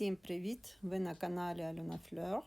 Всім привіт! Ви на каналі Альона Флер.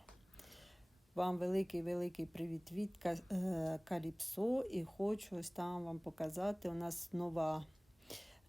Вам великий-великий привіт від е, Каліпсо і хочу ось там вам показати. У нас нова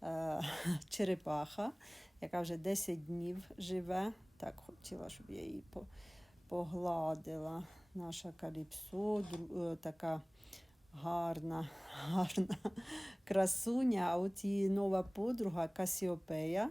е, черепаха, яка вже 10 днів живе. Так, хотіла, щоб я її погладила. Наша Каліпсо, е, така гарна, гарна красуня. А от її нова подруга Касіопея.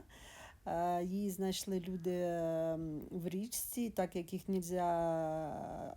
Е, Її знайшли люди ем, в річці, так як їх не можна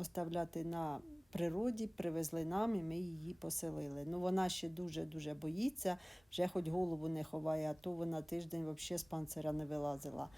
оставляти на природі, привезли нам і ми її поселили. Ну, вона ще дуже-дуже боїться, вже хоч голову не ховає, а то вона тиждень взагалі з панцира не вилазила.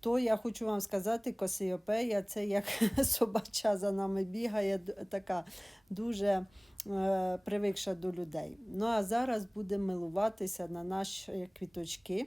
То я хочу вам сказати, косіопея це як собача за нами бігає, така дуже е, привикша до людей. Ну а зараз будемо милуватися на наші квіточки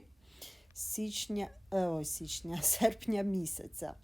січня, е, ой, січня, серпня місяця.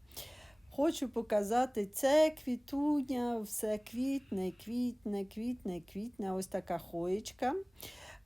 Хочу показати, це квітуня, все квітне, квітне, квітне, квітне. Ось така хоєчка.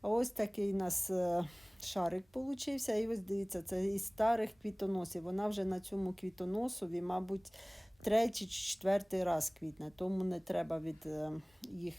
Ось такий у нас е, шарик получився. І ось дивіться, це із старих квітоносів. Вона вже на цьому квітоносові, мабуть, третій чи четвертий раз квітне, тому не треба від, е, їх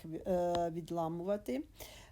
відламувати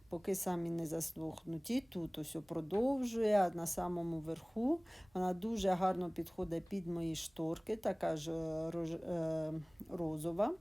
поки самі не засохнуть. І тут ось продовжує, а на самому верху вона дуже гарно підходить під мої шторки, така ж е, е, розова,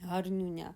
гарнюня.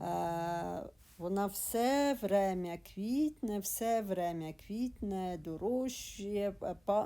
Е, вона все время квітне, все время квітне, дорожчає,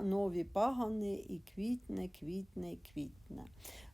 нові пагани і квітне, квітне, квітне.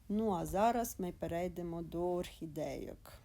Ну а зараз ми перейдемо до орхідейок.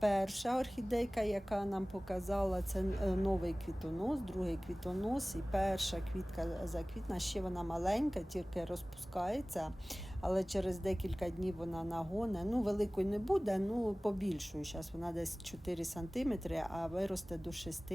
Перша орхідейка, яка нам показала, це е, новий квітонос, другий квітонос і перша квітка заквітна. Ще вона маленька, тільки розпускається, але через декілька днів вона нагоне. Ну, великою не буде, ну побільшою. Зараз вона десь 4 см, а виросте до 6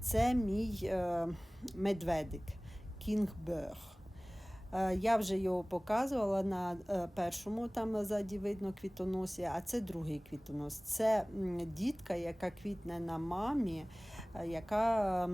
Це мій е, медведик. Е, Я вже його показувала на е, першому, там ззаді видно квітоносі, а це другий квітонос. Це дітка, яка квітне на мамі, е, яка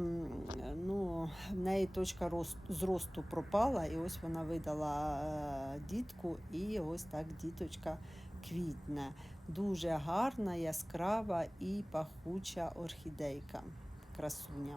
ну, в неї точка рост- зросту пропала, і ось вона видала е, дітку, і ось так діточка квітне. Дуже гарна, яскрава і пахуча орхідейка, красуня.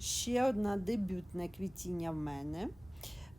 Ще одна дебютне квітіння в мене.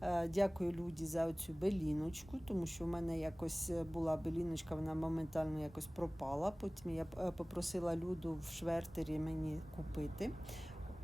Е, Дякую Люді за цю беліночку, тому що в мене якось е, була беліночка, вона моментально якось пропала. Потім я е, попросила Люду в швертері мені купити.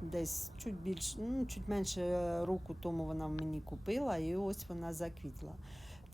Десь чуть більш, ну, чуть менше року тому вона мені купила, і ось вона заквітла.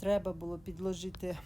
Треба було підложити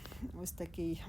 ось такий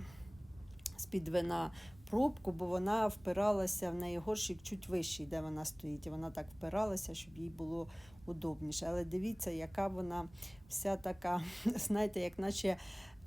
з-під вина пробку, бо вона впиралася в неї горщик чуть вищий, де вона стоїть. І вона так впиралася, щоб їй було удобніше. Але дивіться, яка вона вся така, знаєте, як наче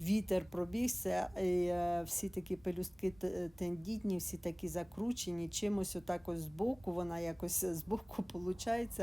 вітер пробігся, і е, всі такі пелюстки тендітні, всі такі закручені, чимось отак ось збоку, вона якось збоку, виходить,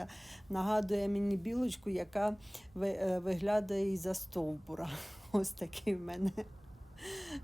нагадує мені білочку, яка е, виглядає із-за стовбура. Ось такий в мене.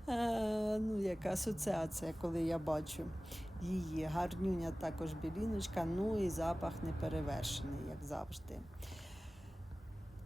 Е, ну, яка асоціація, коли я бачу її. Гарнюня також біліночка, ну і запах неперевершений, як завжди.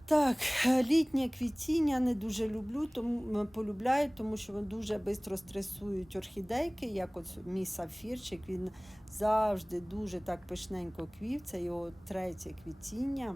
Так, літнє квітіння не дуже люблю, тому полюбляю, тому що вони дуже швидко стресують орхідейки, як от мій сафірчик, він завжди дуже так пишненько квів, це його третє квітіння.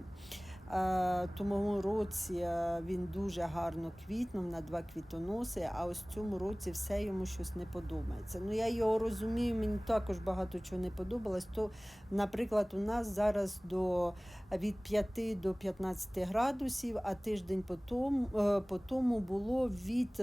Е, Тому році е, він дуже гарно квітнув на два квітоноси, а ось цьому році все йому щось не подобається. Ну я його розумію, мені також багато чого не подобалось. То, наприклад, у нас зараз до від 5 до 15 градусів, а тиждень по тому, е, по тому було від,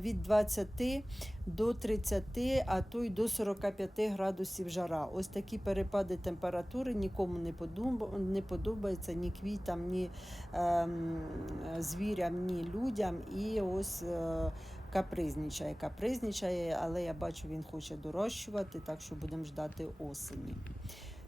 від 20 до 30, а то й до 45 градусів жара. Ось такі перепади температури нікому не, не подобається ні квітам, ні е, звірям, ні людям. І ось е, капризничає, капризничає, але я бачу, він хоче дорощувати, так що будемо ждати осені.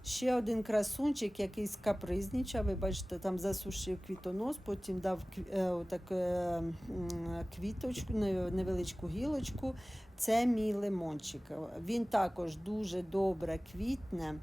Ще один красунчик, який скапризнічав, ви бачите, там засушив квітонос, потім дав е, отак, е, квіточку, невеличку гілочку. Це мій лимончик. Він також дуже добре квітне.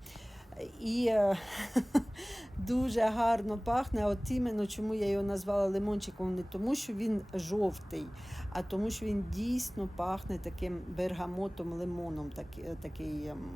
І е, дуже гарно пахне. От іменно чому я його назвала лимончиком, не тому, що він жовтий, а тому, що він дійсно пахне таким бергамотом, лимоном, такий, такий ем,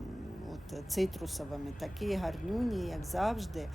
от, цитрусовими, такий гарнюні, як завжди.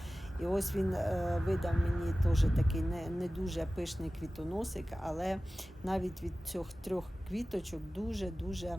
І ось він е, видав мені теж такий не, не дуже пишний квітоносик, але навіть від цих трьох квіточок дуже-дуже е,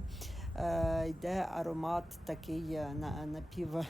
йде аромат такий е, напів,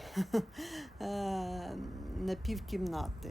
е, напівкімнати.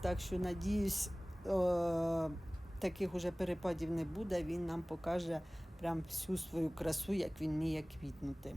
Так що надіюсь, е, таких уже перепадів не буде. Він нам покаже прям всю свою красу, як він вміє квітнути.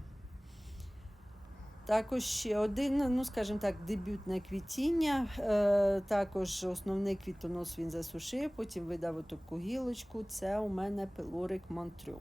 Також ще один, ну скажімо так, дебютне квітіння. Е, також основний квітонос він засушив, потім видав таку гілочку. Це у мене пилорик Монтрю.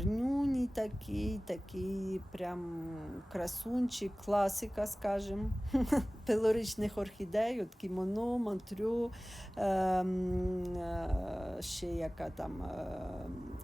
Гарнюній такий, такий прям красунчик, класика, скажімо, пилоричних орхідей, от кімоно, монтрю, ем, е, ще яка там, е,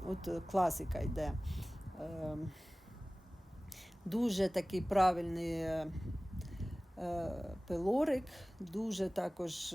от класика йде. Ем, Дуже такий правильний е, пилорик, дуже також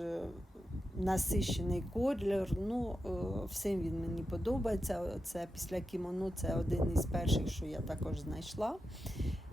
насищений колір. Ну, е, всім він мені подобається. Це після кімоно, це один із перших, що я також знайшла.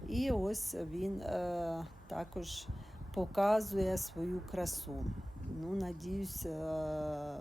І ось він е, також показує свою красу. Ну, надіюсь, е,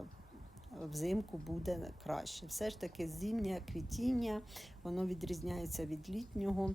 взимку буде краще. Все ж таки зимнє квітіння, воно відрізняється від літнього.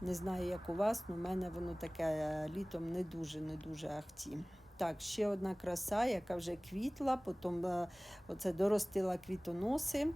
Не знаю, як у вас, але в мене воно таке е, літом не дуже, не дуже ахті. Так, ще одна краса, яка вже квітла, потім е, оце доростила квітоноси.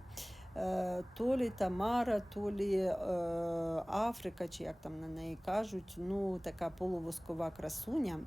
Е, То лі Тамара, то лі е, Африка, чи як там на неї кажуть, ну така полувоскова красуня.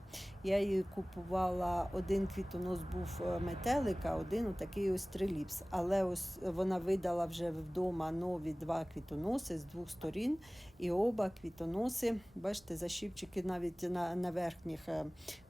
Я її купувала, один квітонос був е, метелика, один такий ось триліпс. Але ось вона видала вже вдома нові два квітоноси з двох сторін. І оба квітоноси, бачите, защіпчики навіть на, на верхніх е,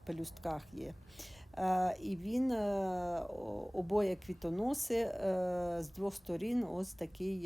пелюстках є. Е, І він е, обоє квітоноси е, з двох сторін ось такий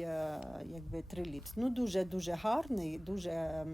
якби триліпс. Ну, дуже дуже гарний, дуже е,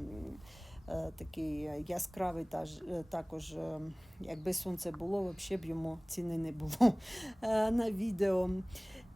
такий яскравий та також. е, Якби сонце було, взагалі б йому ціни не було на відео.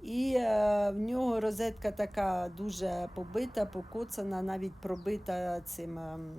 І в нього розетка така дуже побита, покоцана, навіть пробита цим ем,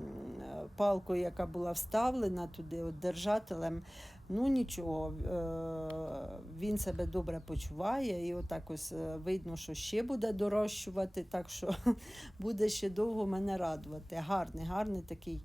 палкою, яка була вставлена туди от держателем. Ну нічого, е, він себе добре почуває, і отак ось е, видно, що ще буде дорощувати, так що буде ще довго мене радувати. Гарний, гарний такий.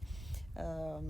ем,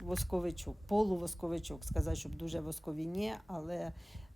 Восковичок, полувосковичок, сказати, щоб дуже воскові ні, але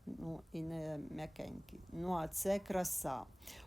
ну, і не м'якенький. Ну, а це краса.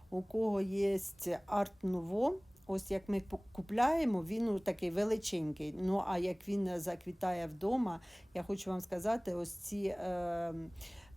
У кого є арт нуво, ось як ми купляємо, він такий величенький. Ну, а як він заквітає вдома, я хочу вам сказати, ось ці. Е,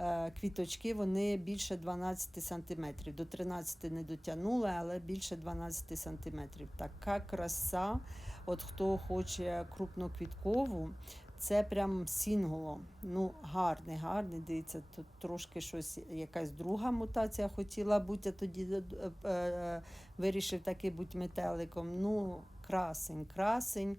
е, Квіточки вони більше 12 сантиметрів. До 13 не дотягнули, але більше 12 сантиметрів. Така краса. От хто хоче крупноквіткову, це прям сінголо. Ну, гарний, гарний. Дивіться, тут трошки щось, якась друга мутація хотіла бути, а тоді е, е, вирішив таки бути метеликом. Ну, красень, красень.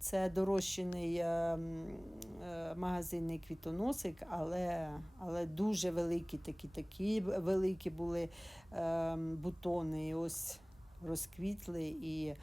Це дорощений е, е, магазинний квітоносик, але, але дуже великі такі, такі великі були е, бутони. І ось розквітли і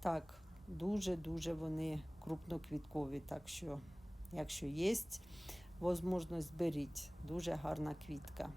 так, дуже-дуже вони крупноквіткові. Так що, якщо є можливість, беріть. Дуже гарна квітка.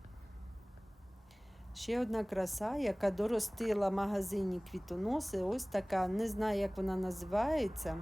Ще одна краса, яка доростила в магазині квітоноси. Ось така, не знаю, як вона називається.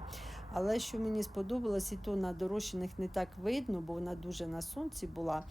Але що мені сподобалось, і то на дорощених не так видно, бо вона дуже на сонці була.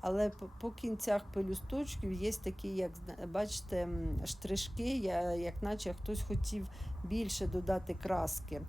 Але по- кінцях пелюсточків є такі, як бачите, штришки, як наче хтось хотів більше додати краски.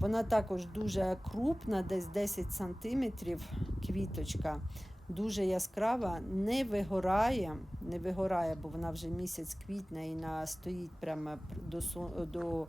Вона також дуже крупна, десь 10 сантиметрів квіточка. Дуже яскрава, не вигорає, не вигорає, бо вона вже місяць квітне і на, стоїть прямо до, до,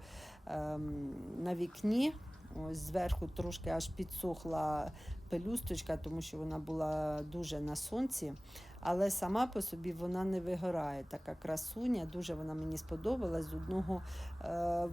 ем, на вікні. Ось зверху трошки аж підсохла пелюсточка, тому що вона була дуже на сонці. Але сама по собі вона не вигорає. Така красуня, дуже вона мені сподобалась. З одного е, е,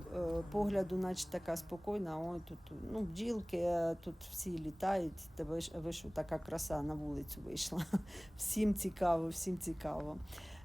погляду, наче така спокійна. Ой, тут ну, бджілки, е, тут всі літають. Та ви, ви що, така краса на вулицю вийшла. Всім цікаво, всім цікаво.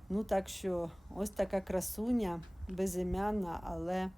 Ну так що ось така красуня, безім'яна, але,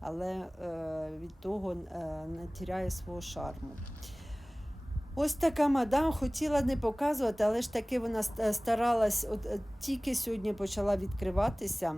але е, від того е, не тіряє свого шарму. Ось така мадам хотіла не показувати, але ж таки вона ст- старалась, от е, тільки сьогодні почала відкриватися.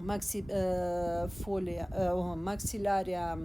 Максі, е, фолія, е, о, максилярія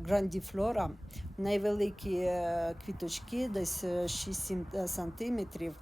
е. Найвеликі е, квіточки, десь е, 6-7 сантиметрів.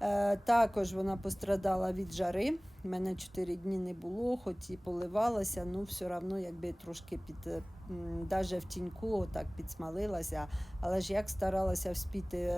Е, також вона пострадала від жари. Мене 4 дні не було, хоч і поливалася, ну все одно якби трошки під, е, м, даже в тіньку так підсмалилася. Але ж як старалася вспіти е,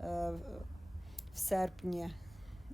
е, в серпні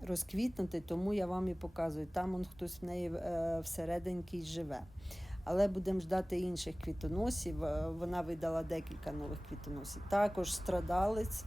розквітнути, тому я вам і показую. Там он хтось в неї е, всерединки й живе. Але будемо ждати інших квітоносів. Е, Вона видала декілька нових квітоносів. Також страдалець.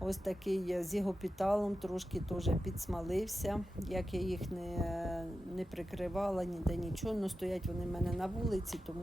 Ось такий е, з ігопіталом трошки теж підсмалився. Як я їх не, не прикривала, ніде нічого. Ну, стоять вони в мене на вулиці, тому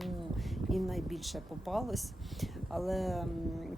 їм найбільше попалось. Але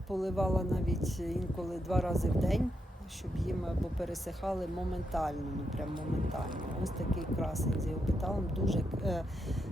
поливала навіть інколи два рази в день, щоб їм або пересихали моментально, ну прям моментально. Ось такий красень з ігопіталом, дуже е,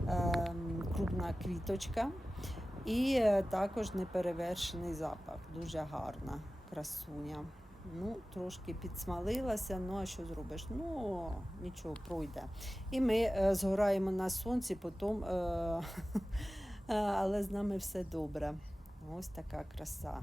е, крупна квіточка. І е, також неперевершений запах, дуже гарна красуня. Ну, трошки підсмалилася, ну а що зробиш? Ну, нічого, пройде. І ми е, згораємо на сонці, потім, е, е, але з нами все добре. Ось така краса,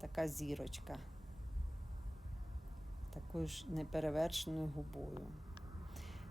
така зірочка. Такою ж неперевершеною губою.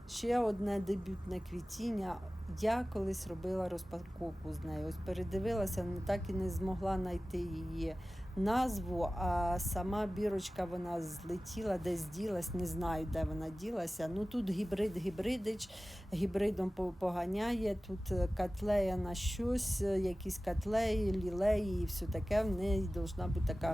Ще одне дебютне квітіння. Я колись робила розпаковку з нею. Ось передивилася, так і не змогла знайти її назву, а сама бірочка вона злетіла, десь ділась, не знаю, де вона ділася. Ну тут гібрид гібридич, гібридом по- поганяє, тут е, котлея на щось, е, якісь котлеї, лілеї і все таке. В неї повинна бути така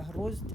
гроздь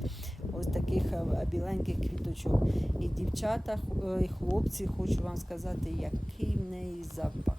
ось таких е, біленьких квіточок. І дівчата, і хлопці, хочу вам сказати, який в неї запах.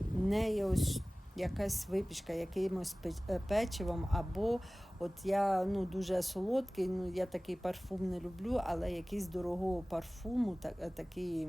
В неї ось якась випічка, якимось е, печивом, або от я ну, дуже солодкий, ну я такий парфум не люблю, але якийсь дорогого парфуму, так, е, такий.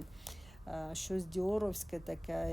е, Щось діоровське таке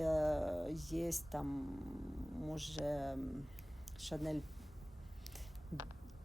є там, може, Шанель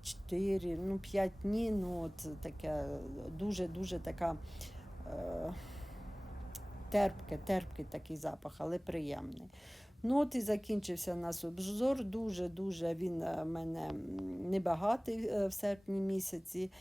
4, ну 5 дні, ну от таке дуже-дуже така е, терпке, терпкий такий запах, але приємний. Ну от і закінчився нас обзор. Дуже-дуже він е, мене небагатий е, в серпні місяці.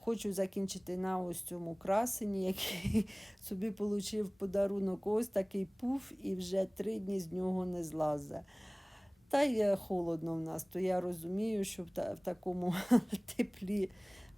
Хочу закінчити на ось цьому красені, який собі отримав подарунок. Ось такий пуф, і вже три дні з нього не злазе. Та й е, холодно в нас, то я розумію, що в, та, в такому теплі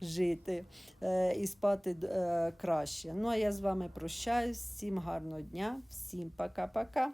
жити е, і спати е, краще. Ну а я з вами прощаюсь. Всім гарного дня, всім пока-пока.